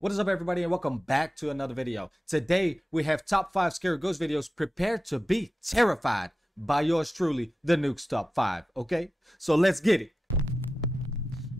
What is up everybody and welcome back to another video. Today we have top 5 scary ghost videos prepared to be terrified by yours truly, the Nukes Top 5, okay? So let's get it.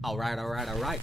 Alright, alright, alright.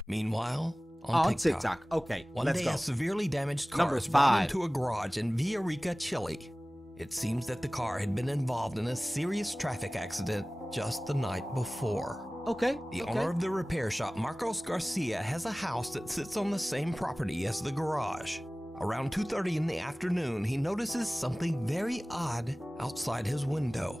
Meanwhile, on, On TikTok, TikTok, okay, one let's day go. a severely damaged car Number was five. into a garage in Villarrica, Chile. It seems that the car had been involved in a serious traffic accident just the night before. Okay, The okay. owner of the repair shop, Marcos Garcia, has a house that sits on the same property as the garage. Around 2:30 in the afternoon, he notices something very odd outside his window.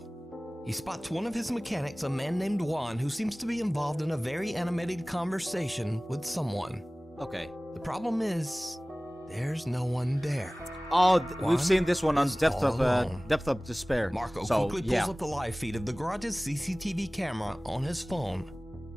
He spots one of his mechanics, a man named Juan, who seems to be involved in a very animated conversation with someone. Okay. The problem is, there's no one there. Oh, th- Juan we've seen this one on Depth of uh. Depth of Despair. Marco so, quickly pulls yeah. up the live feed of the garage's CCTV camera on his phone.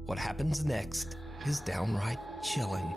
What happens next is downright chilling.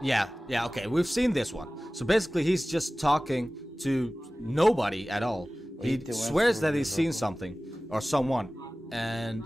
Yeah, yeah, okay. We've seen this one. So basically, he's just talking to nobody at all. He Oye, te voy a swears that he's seen something or someone. And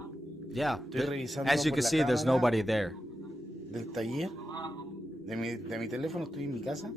yeah, Estoy as you can see, there's nobody there. del taller, de mi, de mi teléfono, estoy en mi casa.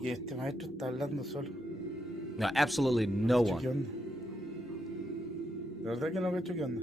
Y este maestro está hablando solo. No, absolutely no ¿Qué one. onda? Verdad que no cacho qué onda.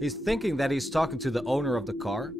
He's thinking that he's talking to the owner of the car.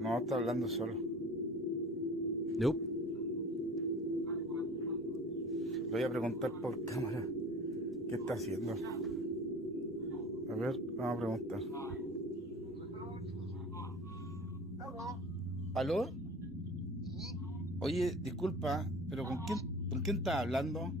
No, está hablando solo. Nope. Le voy a preguntar por cámara qué está haciendo. A ver, vamos a preguntar. ¿Aló? Oye, disculpa, pero ¿con quién, ¿con quién estás hablando?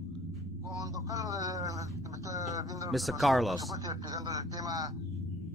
Con don Carlos, de- que me está viendo Mr. Carlos. por supuesto, explicándole el tema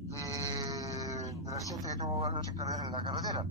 de, del accidente que tuvo anoche en la carretera.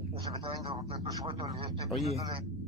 Entonces me está viendo, por supuesto, le estoy Oye.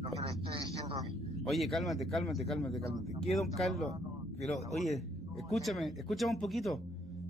lo que le estoy diciendo. Oye, cálmate, cálmate, cálmate, cálmate. ¿Qué, don Carlos? Pero, oye, escúchame, escúchame un poquito.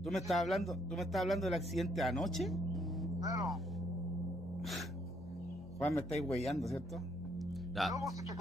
¿Tú me estás hablando, tú me estás hablando del accidente de anoche? Claro, Juan, me estáis huellando, ¿cierto? No, pues estoy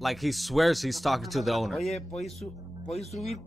like he swears he's talking to the owner. Oye, ¿podéis, su- subir?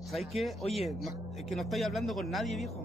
¿Sabes qué? Oye, no- es que no estáis hablando con nadie, viejo.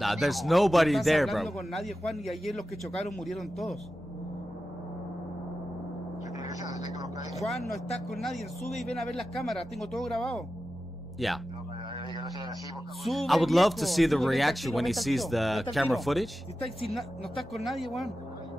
Nah, there's nobody no there, bro. con nadie, Juan, y ayer los que chocaron murieron todos. Juan, no estás con nadie, sube y ven a ver las cámaras, tengo todo grabado. Yeah. I would love to see the Sube, vente al reaction when he sees the camera footage. Si estás sin na- no estás con nadie, Juan.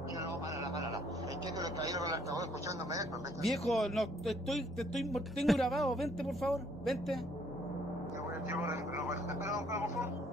Yo no, párala, párala. Entiendo que cayeron con el altavoz escuchándome, pues, vente. Viejo, no, te estoy, te estoy, tengo grabado, vente por favor, vente. Yo voy a tirar ahora, pero bueno, espera, don Carlos, por favor.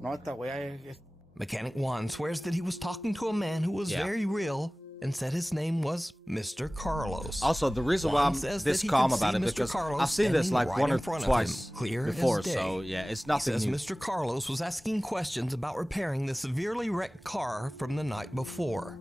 No, esta weá es, es- Mechanic Juan swears that he was talking to a man who was Yeah. very real and said his name was Mr. Carlos. Also, the reason why I'm this calm about it Mr. because Carlos I've seen this like right one or twice him, clear before. So yeah, it's He nothing says new. Mr. Carlos was asking questions about repairing the severely wrecked car from the night before.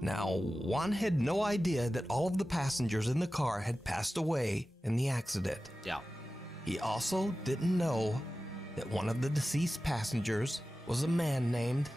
Now, Juan had no idea that all of the passengers in the car had passed away in the accident. Yeah. He also didn't know that one of the deceased passengers was a man named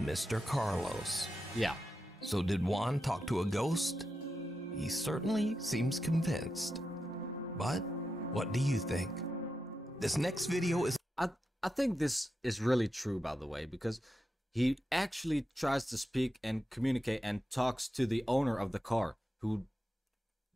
Mr. Carlos. Yeah. So, did Juan talk to a ghost? He certainly seems convinced. But what do you think? This next video is I I think this is really true by the way because he actually tries to speak and communicate and talks to the owner of the car who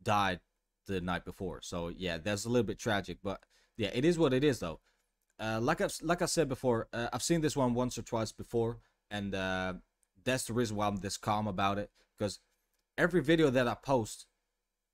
died the night before. So yeah, that's a little bit tragic, but yeah, it is what it is though. Uh, like I've like I said before, uh, I've seen this one once or twice before, and uh, that's the reason why I'm this calm about it. Because every video that I post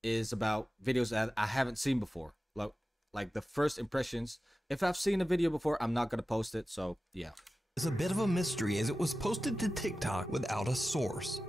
is about videos that I haven't seen before. Like like the first impressions. If I've seen a video before, I'm not gonna post it. So yeah. It's a bit of a mystery as it was posted to TikTok without a source.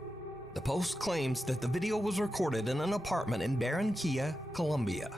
The post claims that the video was recorded in an apartment in Barranquilla, Colombia.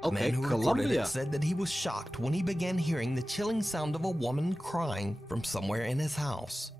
The Okay, man who recorded it said that he was shocked when he began hearing the chilling sound of a woman crying from somewhere in his house.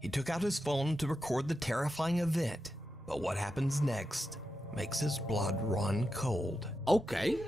He took out his phone to record the terrifying event, but what happens next makes his blood run cold. Okay.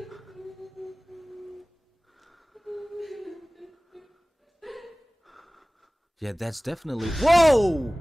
Yeah, that's definitely. Whoa!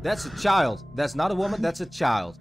That's a child. That's not a woman. That's a child.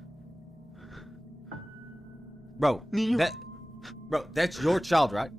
Bro, that, bro, that's your child, right?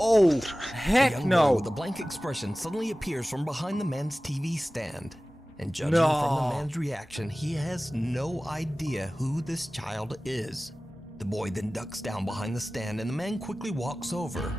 Oh, A heck young boy no! with a blank expression suddenly appears from behind the man's TV stand. And judging from the man's reaction, he has no idea who this child is. The boy then ducks down behind the stand and the man quickly walks over.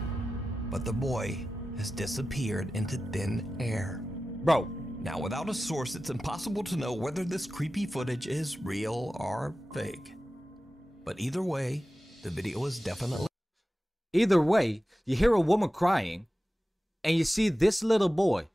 But the boy has disappeared into thin air. Bro, Now, without a source, it's impossible to know whether this creepy footage is real or fake. But either way, the video is definitely either way, you hear a woman crying, and you see this little boy,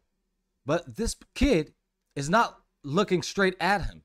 but this kid is not looking straight at him.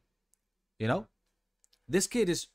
You know, this kid is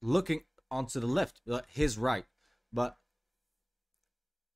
looking onto the left, uh, his right, but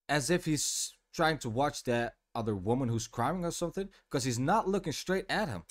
as if he's trying to watch that other woman who's crying or something, because he's not looking straight at him.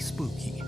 spooky.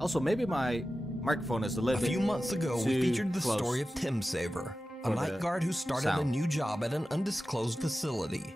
Also, maybe my microphone is a A little bit. few months ago, we featured the close story of Tim Saver, a for night guard who started a new job at an undisclosed facility.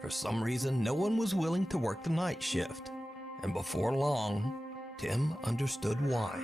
For some reason, no one was willing to work the night shift. And before long, Tim understood why.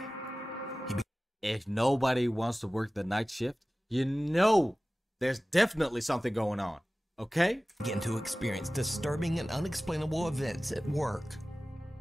if nobody wants to work the night shift, you know there's definitely something going on. Okay? began to experience disturbing and unexplainable events at work.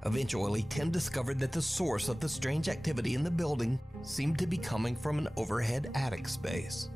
Eventually, Tim discovered that the source of the strange activity in the building seemed to be coming from an overhead attic space.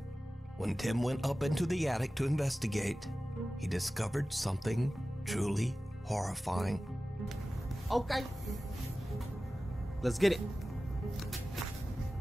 When Tim went up into the attic to investigate, he discovered something truly horrifying. Okay. Let's get it.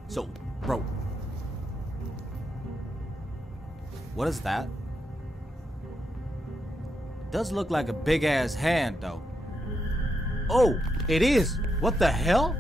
So, bro. What is that? It does look like a big ass hand though. Oh, it is. What the hell?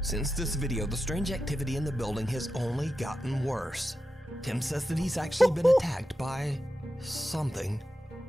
Since this video, the strange activity in the building has only gotten worse. Tim says that he's actually been attacked by something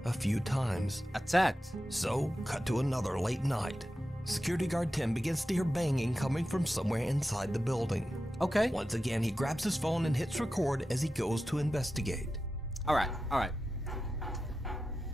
a few times. Attacked. So, cut to another late night. Security guard Tim begins to hear banging coming from somewhere inside the building. Okay. Once again, he grabs his phone and hits record as he goes to investigate. All right. All right.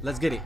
Let's get it.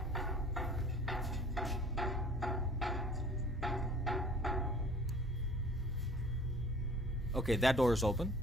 Okay, that door is open.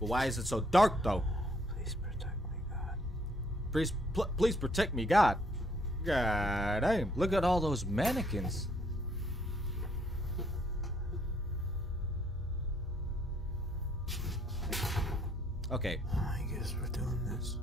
But why is it so dark though? Please protect me, God. Please, pl- please protect me, God. God damn! Look at all those mannequins. Okay, I guess we're doing this.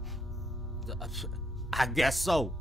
I guess so.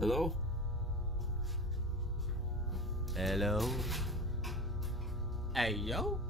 Hello? Hello. Hey yo.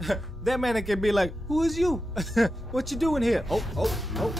that mannequin be like, "Who is you? what you doing here?" Oh, oh, oh.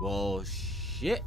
Well, shit.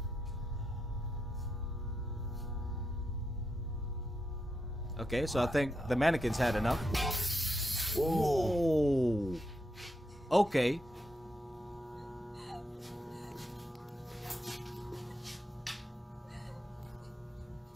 Okay, so I think the mannequins had enough. Whoa. Okay.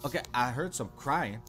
Okay, I heard some crying.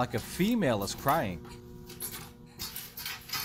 Like a female is crying.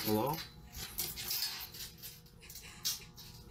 Hello?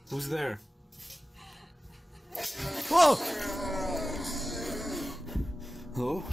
Who's there? Whoa! Hello?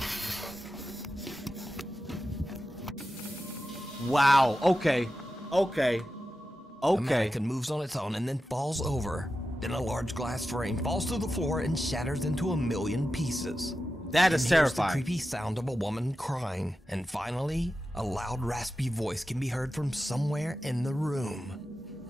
Wow. Okay. Okay. The Okay. mannequin moves on its own and then falls over. Then a large glass frame falls to the floor and shatters into a million pieces. That And is here's the terrifying. creepy sound of a woman crying. And finally, a loud, raspy voice can be heard from somewhere in the room.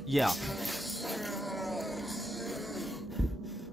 Yeah.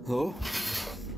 Hello?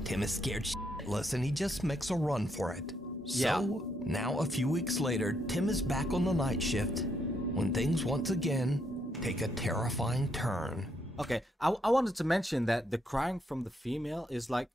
Tim is scared shitless and he just makes a run for it. Yeah. So, now a few weeks later, Tim is back on the night shift when things once again take a terrifying turn. Okay. I, I wanted to mention that the crying from the female is like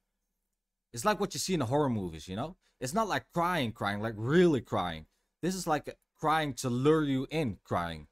it's like what you see in horror movies, you know? It's not like crying, crying, like really crying. This is like crying to lure you in crying.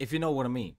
If you know what I mean.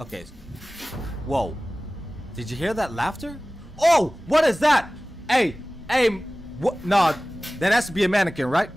Okay. Whoa. Did you hear that laughter? Oh, what is that? Hey, hey, what? Nah, that has to be a mannequin, right?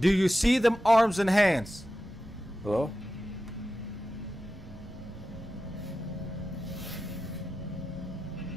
Do you see them arms and hands? Hello?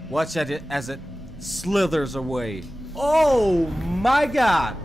Watch at it as it slithers away. Oh my god!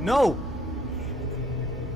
No!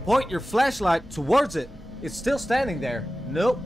Point your flashlight towards it. It's still standing there. Nope.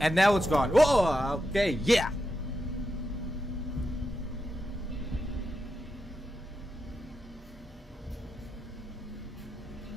And now it's gone. Whoa! Okay, yeah!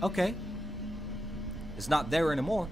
Okay. It's not there anymore.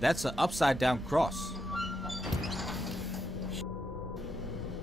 That's an upside down cross.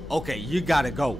Okay, you gotta go.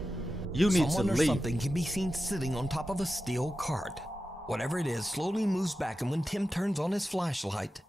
You need Someone to leave. something can be seen sitting on top of a steel cart. Whatever it is slowly moves back, and when Tim turns on his flashlight,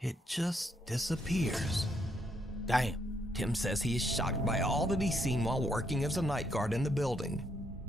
it just disappears. Damn. Tim says he is shocked by all that he's seen while working as a night guard in the building.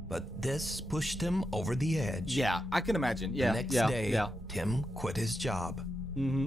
But this pushed him over the edge. Yeah, I can imagine. Yeah, the next yeah, day, yeah. Tim quit his job. Mm-hmm.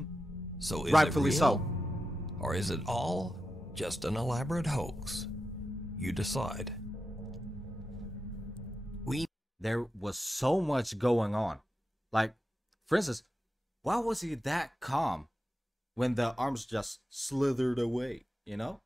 So is Rightfully it so. Or is it all just an elaborate hoax? You decide. We There was so much going on. Like, for instance, why was he that calm when the arms just slithered away? You know?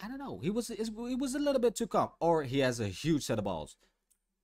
I don't know. He was he was a little bit too calm, or he has a huge set of balls.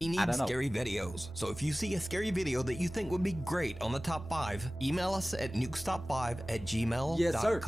We I need don't know. scary videos. So if you see a scary video that you think would be great on the top five, email us at nukestop5 at gmail.com. Yes, sir.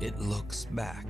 It looks back.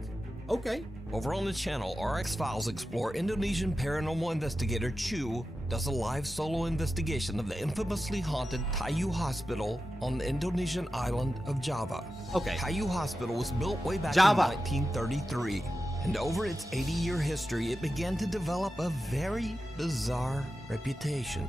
Okay. Over on the channel, RX Files explore Indonesian paranormal investigator Chu does a live solo investigation of the infamously haunted Tayu Hospital on the Indonesian island of Java. Okay. Tayu Hospital was built way back Java. in 1933, and over its 80 year history, it began to develop a very bizarre reputation.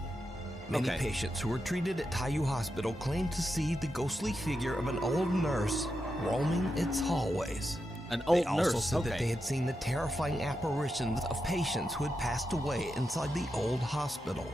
Many Okay. patients who were treated at Tayu Hospital claimed to see the ghostly figure of an old nurse roaming its hallways. An old They also nurse. said okay. that they had seen the terrifying apparitions of patients who had passed away inside the old hospital.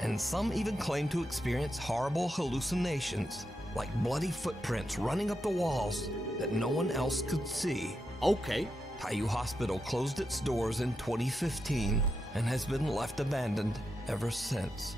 And some even claimed to experience horrible hallucinations, like bloody footprints running up the walls that no one else could see. okay. Tayu Hospital closed its doors in 2015 and has been left abandoned ever since.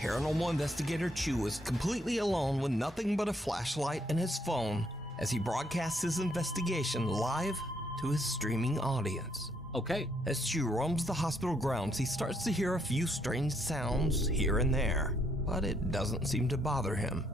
Paranormal investigator Chu is completely alone with nothing but a flashlight and his phone as he broadcasts his investigation live to his streaming audience. Okay. As Chu roams the hospital grounds, he starts to hear a few strange sounds here and there, but it doesn't seem to bother him.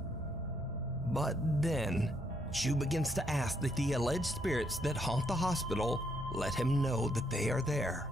But then, Chu begins to ask that the alleged spirits that haunt the hospital let him know that they are there.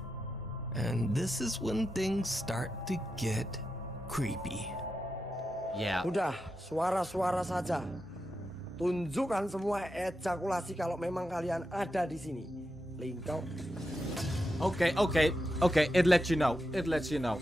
And this is when things start to get creepy. Yeah. Udah, suara-suara saja. Tunjukkan semua ejakulasi kalau memang kalian ada di sini. Lingkau. Okay, okay, okay. It lets you know. It lets you know.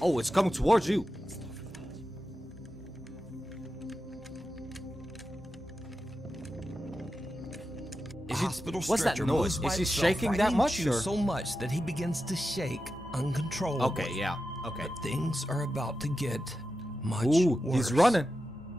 Oh, it's coming towards you. Hospital what's that noise? Is he shaking that much, or- so much that he begins to shake uncontrollably. Okay, yeah. Okay. But things are about to get much Ooh, worse. he's running.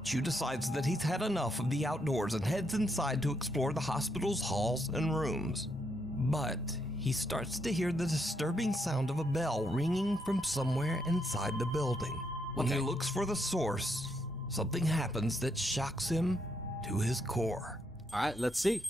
Chu decides that he's had enough of the outdoors and heads inside to explore the hospital's halls and rooms. But he starts to hear the disturbing sound of a bell ringing from somewhere inside the building. When he looks for the source, something happens that shocks him to his core. All right, let's see.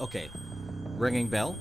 Okay. Ringing bell.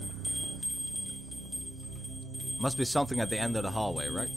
Must be something at the end of the hallway, right?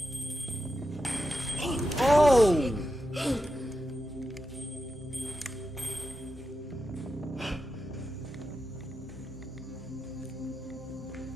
Oh!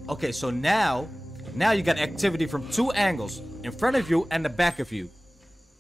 Okay, so now, now you got activity from two angles, in front of you and the back of you.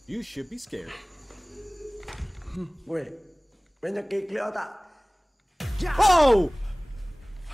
You should be scared. Weh, oh! banyak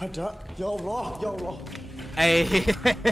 kikli tak? Ada. Ya Allah, ya Allah. Hey,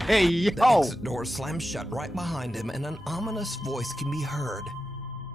hey, The exit door slams shut right behind him, and an ominous voice can be heard.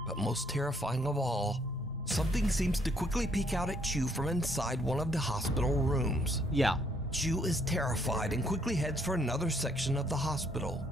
But most terrifying of all, something seems to quickly peek out at Chu from inside one of the hospital rooms. Yeah. Chu is terrified and quickly heads for another section of the hospital.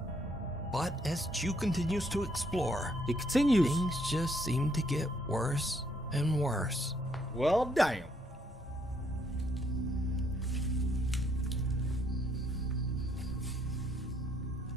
But as Chu continues to explore, He continues. things just seem to get worse and worse. Well, damn.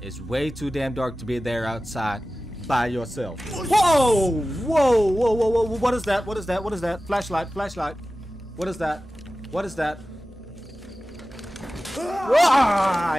It's way too damn dark to be there outside by yourself. Whoa! Whoa! Whoa! Whoa! Whoa! What is that? What is that? What is that? Flashlight! Flashlight! What is that? What is that? Ah!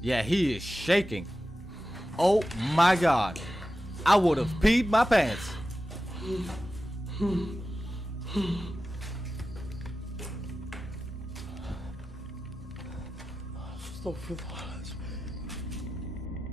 Yeah, he is shaking. Oh my god. I would have peed my pants.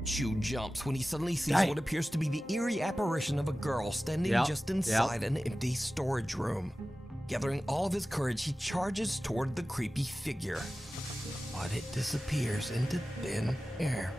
Chu jumps when he suddenly sees Dang. what appears to be the eerie apparition of a girl standing Yep, just yep. inside an empty storage room. Gathering all of his courage, he charges toward the creepy figure. But it disappears into thin air.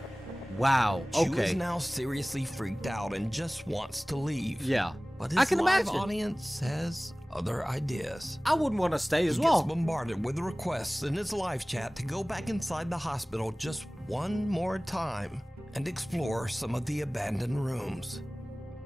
Wow. Chu Okay. is now seriously freaked out and just wants to leave. Yeah. But his I can live imagine. audience has other ideas. I wouldn't want to stay as He well. gets bombarded with requests in his live chat to go back inside the hospital just one more time and explore some of the abandoned rooms.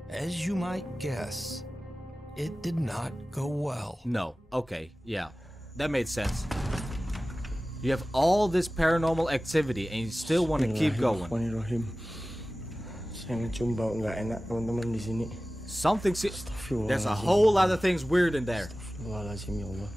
As you might guess, it did not go well. No. Okay. Yeah. That made sense. You have all this paranormal activity and you still want to keep going. Bismillahirrahmanirrahim. Saya ngecium bau nggak enak teman-teman di sini. Something se- There's a whole lot of things weird in there. Astagfirullahaladzim ya Allah.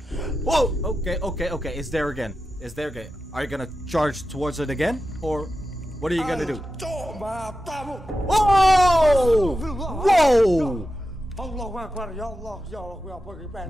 Whoa! Okay, okay, okay. It's there again. It's there again. Are you gonna charge towards it again? Or what are you gonna do? Whoa! Whoa!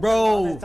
Bro,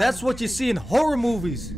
that's what you see in horror movies.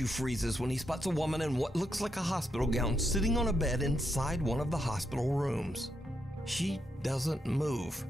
Chu freezes when he spots a woman in what looks like a hospital gown sitting on a bed inside one of the hospital rooms. She doesn't move,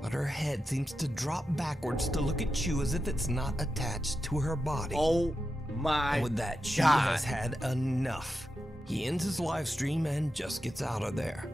but her head seems to drop backwards to look at Chu as if it's not attached to her body. Oh my And with that, Chu God. has had enough. He ends his live stream and just gets out of there.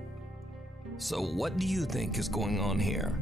So, what do you think is going on here?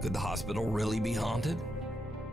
Could the hospital really be haunted?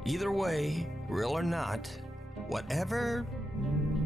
Either way, real or not, whatever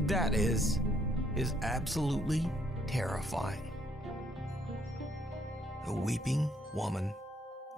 that is, is absolutely terrifying. The Weeping Woman.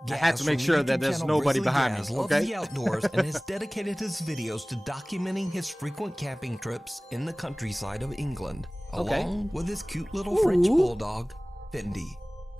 I had to make sure that there's nobody Grizzly behind me, Gaz loves okay? the outdoors and has dedicated his videos to documenting his frequent camping trips in the countryside of England, Okay. along with his cute little French bulldog, Fendi.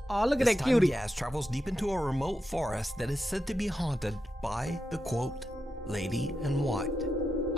Oh, look at This that cutie. Gaz travels deep into a remote forest that is said to be haunted by the quote, Lady in White.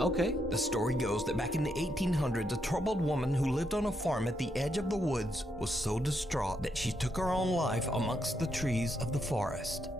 Okay. The story goes that back in the 1800s, a troubled woman who lived on a farm at the edge of the woods was so distraught that she took her own life amongst the trees of the forest.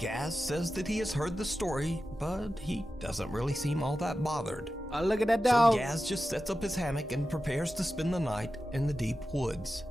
Gaz says that he has heard the story, but he doesn't really seem all that bothered. Oh, look at that dog. So. Gaz just sets up his hammock and prepares to spend the night in the deep woods.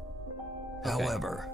However,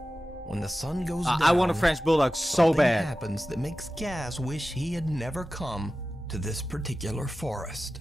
when the sun goes ah, I- down, I want a French bulldog so something bad. happens that makes Gaz wish he had never come to this particular forest.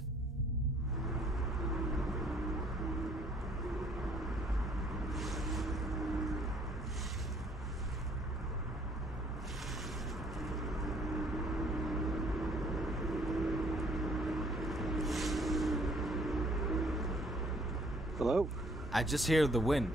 Hello? I just hear the wind.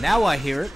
Now I hear it.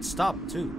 It stopped too.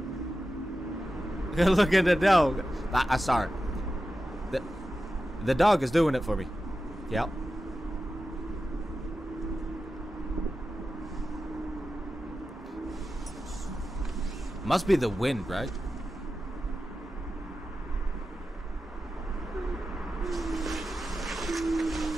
Look at the dog. I, I saw it. The, the dog is doing it for me. Yep. Must be the wind, right?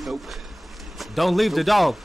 Nope. Don't leave the dog.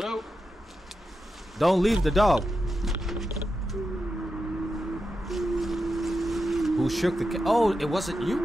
Nope. Don't leave the dog. Who shook the? Oh, it wasn't you?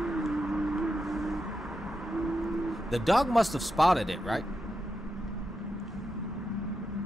The dog must have spotted it, right?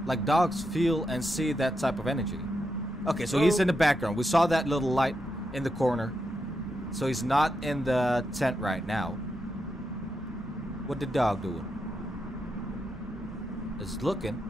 Like dogs feel and see that type of energy. Okay, so he's in the background. We saw that little light in the corner. So he's not in the tent right now. What the dog doing? Is looking.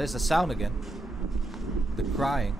There's a sound again. The crying.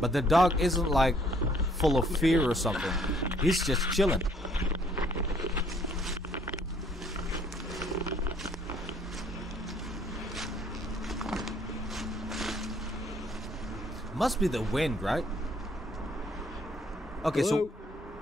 But the dog isn't like full of fear or something. He's just chilling. Must be the wind, right? Okay, so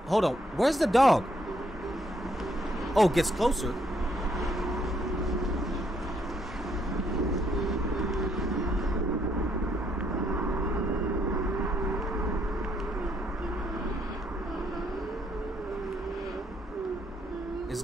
hold on. Where's the dog? Oh, gets closer.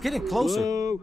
Getting closer.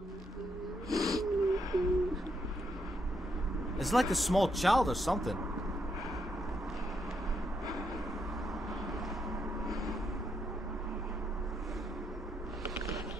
It's like a small child or something.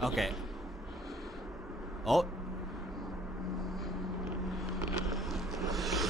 Okay. Oh.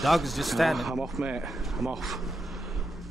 Dog is just standing. I'm off, mate. I'm off.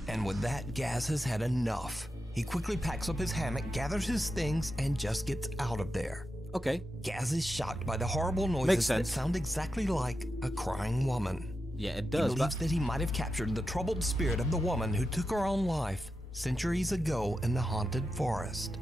And with that, Gaz has had enough. He quickly packs up his hammock, gathers his things, and just gets out of there. Okay. Gaz is shocked by the horrible noises that sound exactly like a crying woman. Yeah, it does. He believes that he might have captured the troubled spirit of the woman who took her own life centuries ago in the haunted forest.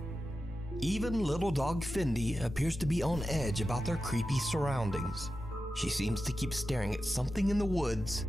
Even little dog Fendi appears to be on edge about their creepy surroundings. She seems to keep staring at something in the woods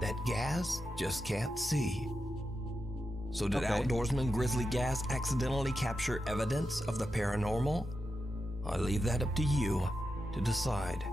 that Gaz just can't see. So, did Okay. outdoorsman Grizzly Gaz accidentally capture evidence of the paranormal? I leave that up to you to decide.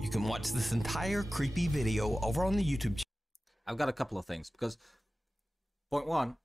You can watch this entire creepy video over on the YouTube channel. I've got a couple of things because point one,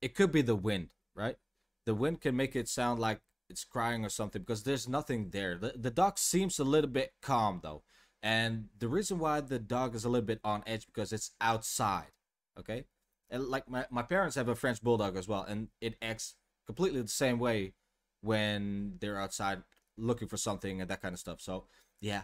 it could be the wind, right? The wind can make it sound like it's crying or something because there's nothing there. The, the dog seems a little bit calm though. And the reason why the dog is a little bit on edge because it's outside. Okay? And like my, my parents have a French bulldog as well, and it acts completely the same way when they're outside looking for something and that kind of stuff. So yeah.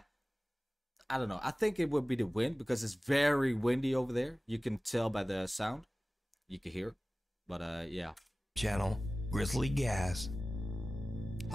I don't know. I think it would be the wind because it's very windy over there. You can tell by the sound. You can hear. But uh yeah. channel, Grizzly Gaz.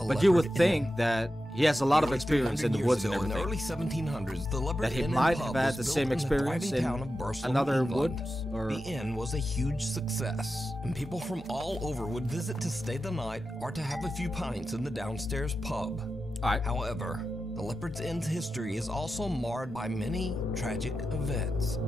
But you would think that he has a lot of experience in the woods and everything. In the early 1700s, the Leopard That he Inn might have had the same the experience in town of another England. woods, or- The inn was a huge success, and people from all over would visit to stay the night or to have a few pints in the downstairs pub. However, the Leopard's Inn's history is also marred by many tragic events.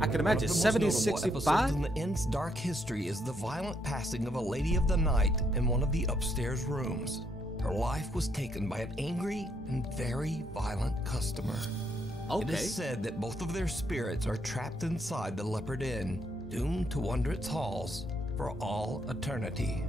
I can imagine. the most 70 notable episodes 65? in the inn's dark history is the violent passing of a lady of the night in one of the upstairs rooms. Her life was taken by an angry and very violent customer. It Okay. is said that both of their spirits are trapped inside the Leopard Inn, doomed to wander its halls for all eternity.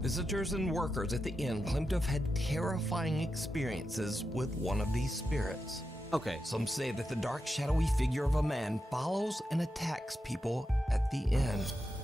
Visitors and workers at the inn claim to have had terrifying experiences with one of these spirits. Okay. Some say that the dark, shadowy figure of a man follows and attacks people at the inn,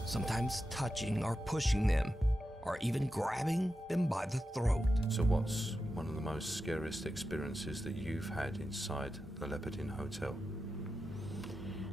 sometimes touching or pushing them, or even grabbing them by the throat. So, what's one of the most scariest experiences that you've had inside the Leopard Inn Hotel?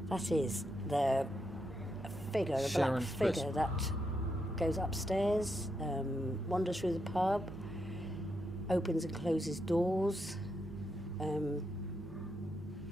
That is the figure, the Sharon black Crisp. figure that goes upstairs, um, wanders through the pub, opens and closes doors, um,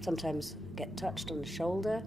sometimes get touched on the shoulder.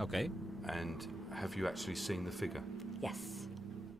Okay. And have you actually seen the figure? Yes.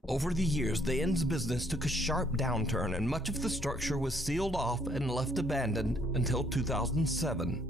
Over the years, the inn's business took a sharp downturn, and much of the structure was sealed off and left abandoned until 2007.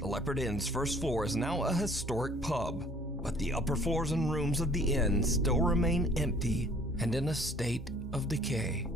The Leopard Inn's first floor is now a historic pub, but the upper floors and rooms of the inn still remain empty and in a state of decay.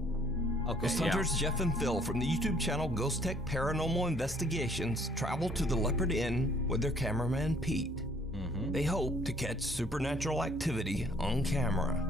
Okay. Ghost Yeah. hunters Jeff and Phil from the YouTube channel Ghostech Paranormal Investigations travel to the Leopard Inn with their cameraman Pete. Mm-hmm. They hope to catch supernatural activity on camera.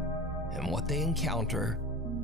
And what they encounter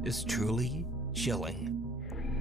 is truly chilling.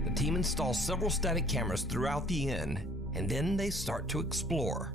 The team installs several static cameras throughout the inn, and then they start to explore.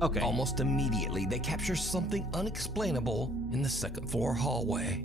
Okay. Almost immediately, they capture something unexplainable in the second floor hallway.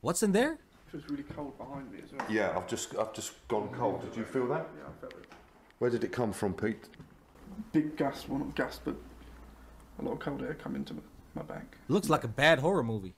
What's in there? It feels really cold behind me as well. Yeah, I've just I've just gone cold. Did you feel that? Yeah, I felt it. Where did it come from, Pete? Big gas, well not gas, but a lot of cold air come into my, my back. Looks like a bad horror movie.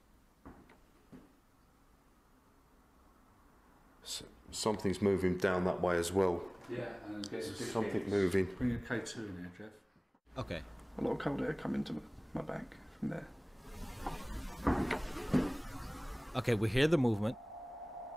S- something's moving down that way as well. Yeah, and get Something hit. moving. Bring a K2 in here, Jeff. Okay. A lot of cold air come into my, my back from there. Okay, we hear the movement.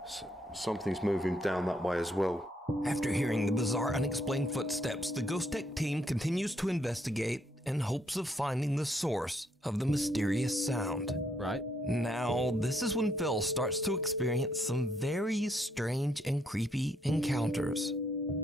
S- something's moving down that way as well. After hearing the bizarre, unexplained footsteps, the Ghostech team continues to investigate in hopes of finding the source of the mysterious sound. Right. Now, this is when Phil starts to experience some very strange and creepy encounters.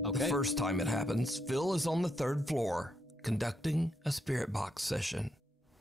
Okay. The first time it happens, Phil is on the third floor conducting a spirit box session.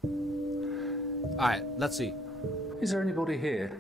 All right, let's see. Is there anybody here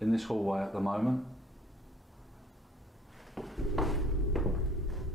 in this hallway at the moment?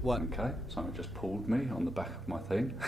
What? Okay, someone just pulled me on the back of my thing.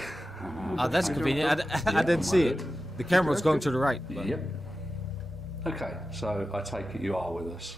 Oh, that's convenient. I, I didn't see it. The camera was going to the right. but- Yep. Okay, so I take it you are with us.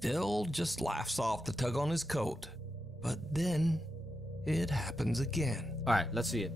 Phil just laughs off the tug on his coat, but then it happens again. All right, let's see it.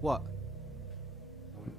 What?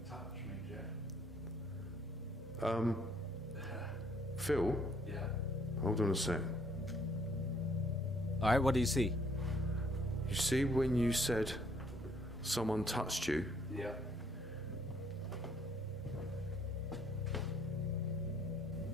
Touch me, Jeff. Um, Phil, Yeah. hold on a sec. All right, what do you see? You see when you said someone touched you? Yeah.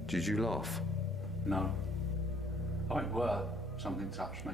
Did you laugh? No. I went, were. Something touched me.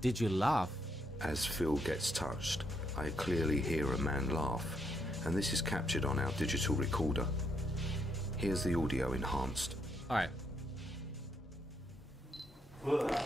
Did you laugh? As Phil gets touched, I clearly hear a man laugh, and this is captured on our digital recorder. Here's the audio enhanced. All right. Touch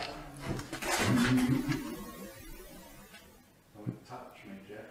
me, Jeff.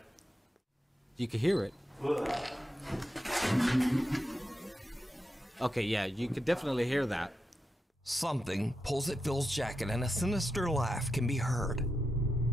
You can hear it. Okay, yeah, you could definitely hear that. Something pulls at Phil's jacket and a sinister laugh can be heard.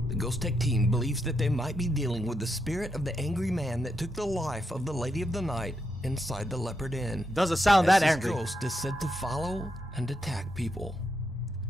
The Ghostech team believes that they might be dealing with the spirit of the angry man that took the life of the Lady of the Night inside the Leopard Inn. Doesn't sound that angry. ghost is said to follow and attack people.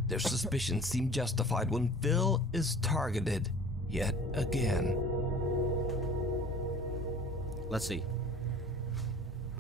Their suspicions seem justified when Phil is targeted yet again. Let's see.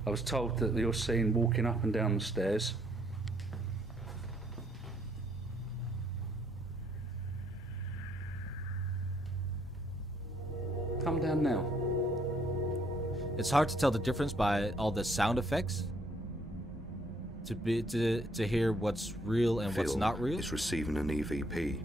I was told that you're seen walking up and down the stairs. Come down now. It's hard to tell the difference by all the sound effects. To be to to hear what's real and what's not real. is receiving an EVP,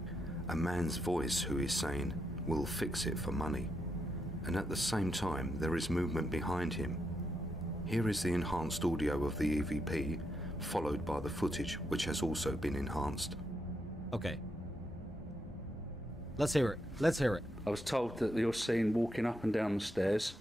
a man's voice who is saying, We'll fix it for money. And at the same time, there is movement behind him. Here is the enhanced audio of the EVP, followed by the footage, which has also been enhanced. Okay. Let's hear it. Let's hear it. I was told that you're seen walking up and down the stairs.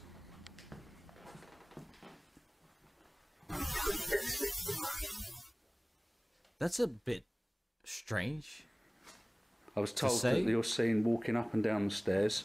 That's a bit strange. I was told say? that you're seen walking up and down the stairs.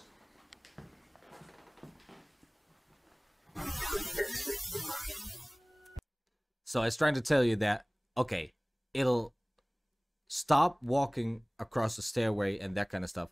So it's trying to tell you that okay, it'll stop walking across the stairway and that kind of stuff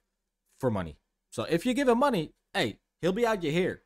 for money. So if you give him money, hey, he'll be out your hair.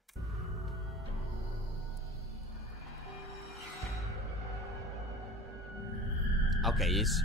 Okay, it's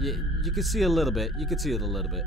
you, you can see a little bit. You can see it a little bit.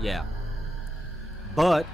Yeah. But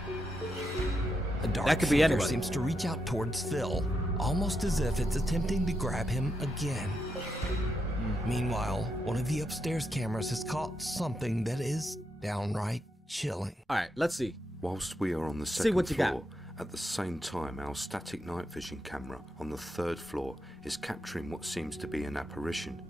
A dark That could be figure anybody. seems to reach out towards Phil, almost as if it's attempting to grab him again. Hmm. Meanwhile, one of the upstairs cameras has caught something that is downright chilling. all right, let's see. Whilst we are on the second See what you got. At the same time, our static night vision camera on the third floor is capturing what seems to be an apparition.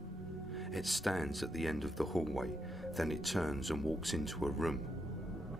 It stands at the end of the hallway, Then it turns and walks into a room.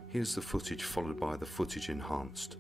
Here's the footage followed by the footage enhanced.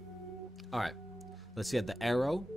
All right. Let's get the arrow.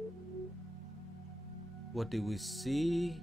What do we see?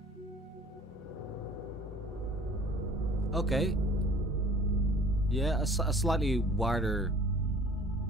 Okay. Yeah, a slightly wider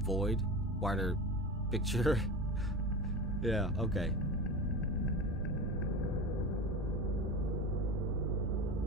void, wider picture. yeah, okay.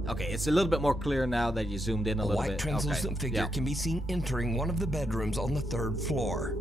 Okay, it's a little bit more clear now that you zoomed in a, A little white bit. translucent okay. figure yeah. can be seen entering one of the bedrooms on the third floor.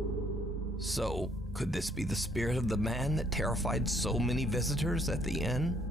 So, could this be the spirit of the man that terrified so many visitors at the inn?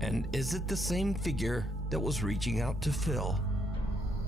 And is it the same figure that was reaching out to Phil?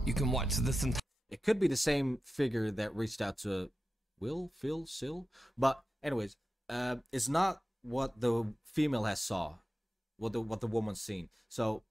You can watch this entire It could be the same figure that reached out to Will, Phil, Sil. But anyways, uh, it's not what the female has saw, what the what the woman's seen. So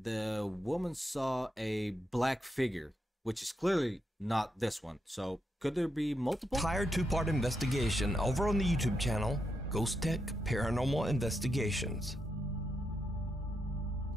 the woman saw a black figure, which is clearly not this one. So could there be multiple? entire two-part investigation over on the YouTube channel Ghostech Paranormal Investigations.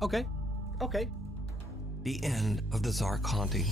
Okay, okay. The end of the Zark haunting.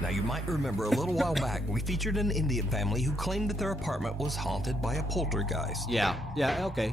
Now, you might remember a little while back we featured an Indian family who claimed that their apartment was haunted by a poltergeist. Yeah, yeah, okay.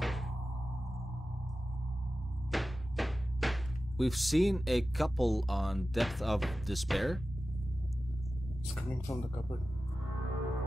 We've seen a couple on Depth of Despair. It's coming from the cupboard.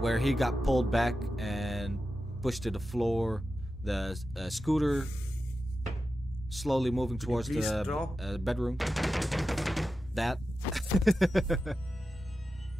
where he got pulled back and pushed to the floor. The uh, scooter slowly moving towards the drop? uh, bedroom. That.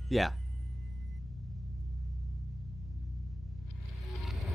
yeah.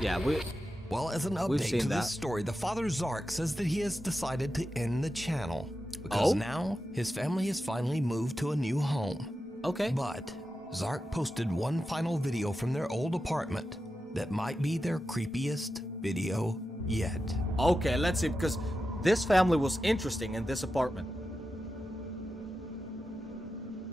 Yeah, we. Well, as an update to that. this story, the father Zark says that he has decided to end the channel because Oh? now his family has finally moved to a new home. Okay. But Zark posted one final video from their old apartment that might be their creepiest video yet. Okay, let's see because this family was interesting in this apartment.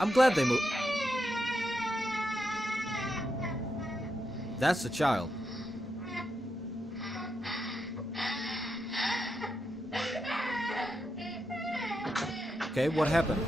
I'm glad they moved. That's the child. Okay, what happened?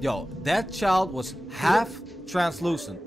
Yo, that child was half translucent.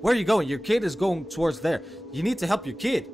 Where are you going? Your kid is going towards there. You need to help your kid.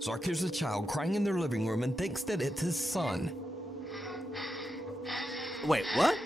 Zark hears a child crying in their living room and thinks that it's his son. Wait, what?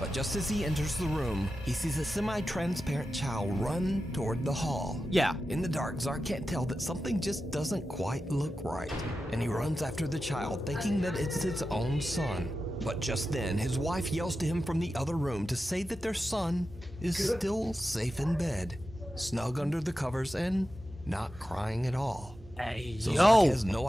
But just as he enters the room, he sees a semi-transparent child run toward the hall. Yeah. In the dark, Zark can't tell that something just doesn't quite look right, and he runs after the child, thinking that it's his own son. But just then, his wife yells to him from the other room to say that their son is still safe in bed, snug under the covers, and not crying at all. Hey, So yo. Zark has no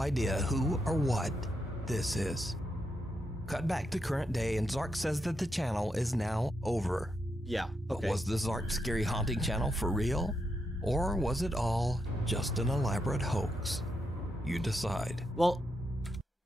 idea who or what this is. Cut back to current day, and Zark says that the channel is now over. Yeah, But was the Zark Scary Haunting channel for real? Or was it all just an elaborate hoax? You decide. Well,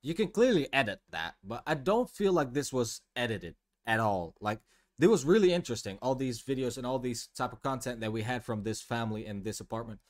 you can clearly edit that, but I don't feel like this was edited at all. Like it was really interesting, all these videos and all these type of content that we had from this family in this apartment.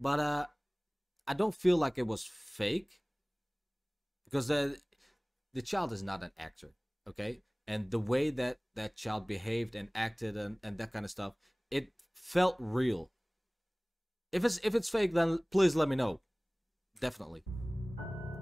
But uh I don't feel like it was fake because the the child is not an actor, okay? And the way that that child behaved and acted and, and that kind of stuff, it felt real. If it's if it's fake, then please let me know. Definitely.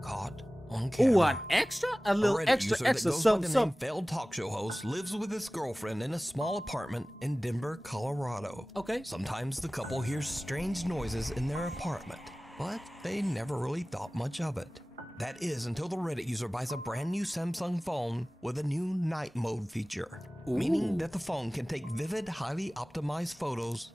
Caught on camera. Ooh, an extra? A little Reddit extra, extra, some, some. failed talk show host lives with his girlfriend in a small apartment in Denver, Colorado. Okay. Sometimes the couple hears strange noises in their apartment, but they never really thought much of it. That is until the Reddit user buys a brand new Samsung phone with a new night mode feature, meaning that the phone can take vivid, highly optimized photos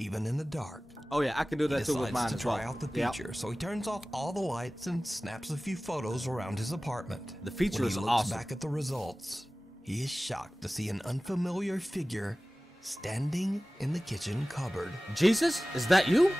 even in the dark. Oh yeah, I can do that too with mine to as well. try out the Yep. feature, so he turns off all the lights and snaps a few photos around his apartment. The feature when is he looks awesome. back at the results, he is shocked to see an unfamiliar figure standing in the kitchen cupboard. Jesus, is that you?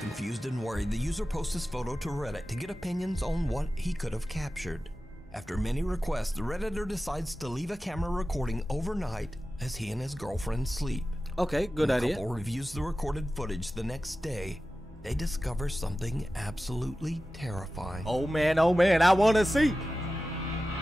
Confused and worried, the user posts his photo to Reddit to get opinions on what he could have captured. After many requests, the Redditor decides to leave a camera recording overnight as he and his girlfriend sleep. Okay, good when idea. couple reviews the recorded footage the next day. They discover something absolutely terrifying. Oh man, oh man, I want to see.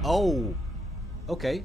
Oh, okay.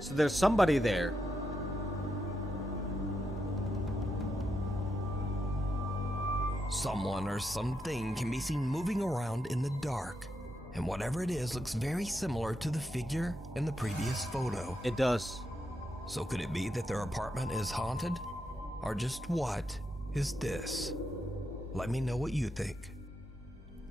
So there's somebody there. Someone or something can be seen moving around in the dark, and whatever it is looks very similar to the figure in the previous photo. It does. So could it be that their apartment is haunted? Or just what is this? Let me know what you think.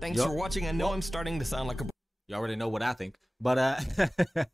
Thanks Yup. for watching. I know I'm starting to sound like a You already know what I think, but uh,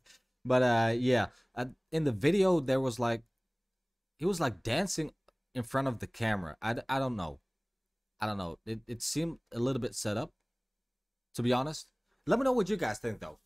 but uh, yeah. Uh, in the video, there was like, he was like dancing in front of the camera. I, I don't know, I don't know. It it seemed a little bit set up, to be honest. Let me know what you guys think though.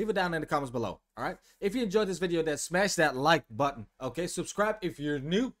Leave it down in the comments below. All right. If you enjoyed this video, then smash that like button. Okay. Subscribe if you're new.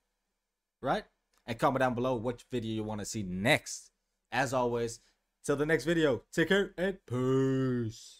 Right. And comment down below which video you want to see next. As always, till the next video. Take care and peace.